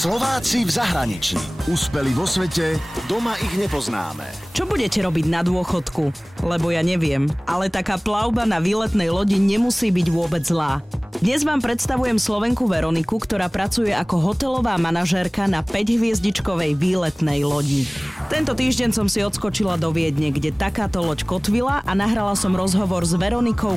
Slováci v zahraničí. Úspeli vo svete, doma ich nepoznáme. Čo budete robiť na dôchodku? Lebo ja neviem, ale taká plavba na výletnej lodi nemusí byť vôbec zlá. Dnes vám predstavujem Slovenku Veroniku, ktorá pracuje ako hotelová manažérka na 5-hviezdičkovej výletnej lodi. Tento týždeň som si odskočila do Viedne, kde takáto loď kotvila a nahrala som rozhovor s Veronikou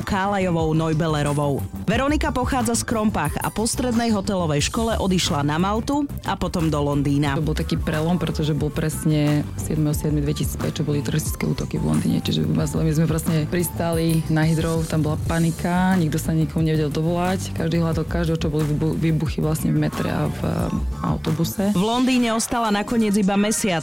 Kálajovou Neubelerovou. Veronika pochádza z Krompách a po strednej hotelovej škole odišla na Maltu a potom do Londýna. To bol taký prelom, pretože bol presne 7.7.2005, čo boli teroristické útoky v Londýne. Čiže my sme presne pristali na hydrov, tam bola panika, nikto sa nikomu nevedel dovolať hľadať, každý hľadal každého, čo boli výbuchy vlastne v metre a v um, autobuse. V Londýne ostala nakoniec iba mesiac.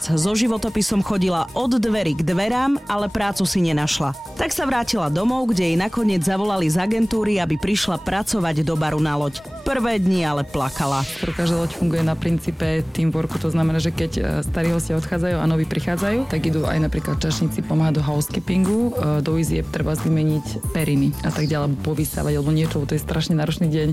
So životopisom chodila od dverí k dverám, ale prácu si nenašla. Tak sa vrátila domov, kde jej nakoniec zavolali z agentúry, aby prišla pracovať do baru na loď. Prvé dni ale plakala. Každá loď funguje na princípe teamworku, to znamená, že keď e, starí hostia odchádzajú a noví prichádzajú, tak idú aj napríklad čašníci pomáhať do housekeepingu, e, do izieb treba vymeniť periny a tak ďalej, povysávať alebo niečo, to je strašne náročný deň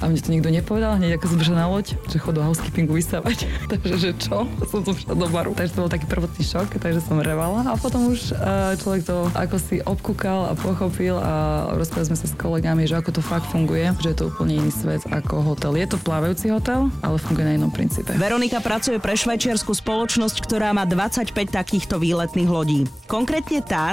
a mne to nikto nepovedal, hneď ako som na loď, že chod do housekeepingu vysávať. takže že čo? Som tu prišla do baru. Takže to bol taký prvotný šok, takže som revala a potom už e, človek to ako si obkúkal a pochopil a rozprávali sme sa s kolegami, že ako to fakt funguje, že je to úplne iný svet ako hotel. Je to plávajúci hotel, ale funguje na inom princípe. Veronika pracuje pre švajčiarsku spoločnosť, ktorá má 25 takýchto výletných lodí. Konkrétne tá,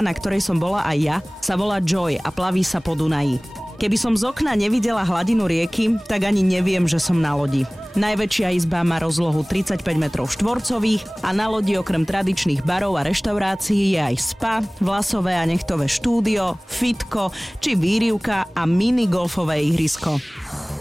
na ktorej som bola aj ja, sa volá Joy a plaví sa po Dunaji. Keby som z okna nevidela hladinu rieky, tak ani neviem, že som na lodi. Najväčšia izba má rozlohu 35 metrov štvorcových a na lodi okrem tradičných barov a reštaurácií je aj spa, vlasové a nechtové štúdio, fitko či výrivka a mini golfové ihrisko.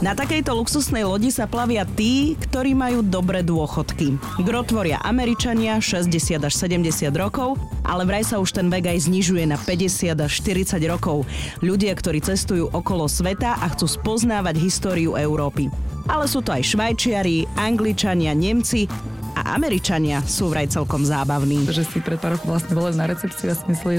Na takejto luxusnej lodi sa plavia tí, ktorí majú dobré dôchodky. Gro Američania 60 až 70 rokov, ale vraj sa už ten vek aj znižuje na 50 až 40 rokov. Ľudia, ktorí cestujú okolo sveta a chcú spoznávať históriu Európy. Ale sú to aj Švajčiari, Angličania, Nemci a Američania sú vraj celkom zábavní. Že si pred pár rokov vlastne boli na recepcii a si mysleli,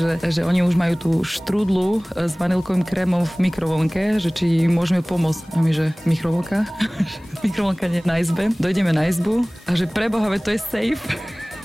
že, že oni už majú tú štrúdlu e, s vanilkovým krémom v mikrovlnke, že či môžeme pomôcť. A my, že mikrovlnka? mikrovlnka nie na izbe. Dojdeme na izbu a že preboha, to je safe.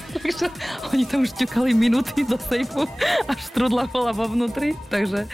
Takže oni tam už ťukali minúty do sejfu a štrudla bola vo vnútri. Takže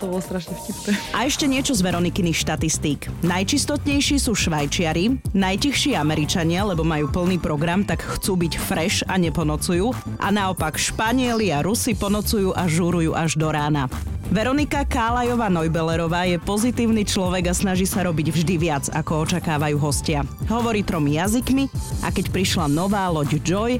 to bolo strašne vtipné. A ešte niečo z Veronikyných štatistík. Najčistotnejší sú Švajčiari, najtichší Američania, lebo majú plný program, tak chcú byť fresh a neponocujú. A naopak Španieli a Rusi ponocujú a žúrujú až do rána. Veronika Kálajová Neubelerová je pozitívny človek a snaží sa robiť vždy viac, ako očakávajú hostia. Hovorí tromi jazykmi a keď prišla nová loď Joy,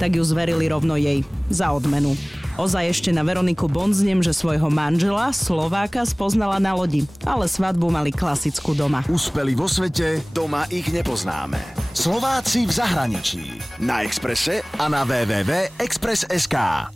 tak ju zverili rovno jej za odmenu. Ozaj ešte na Veroniku bonznem, že svojho manžela, Slováka, spoznala na lodi, ale svadbu mali klasickú doma. Úspeli vo svete, doma ich nepoznáme. Slováci v zahraničí. Na Exprese a na www.express.sk.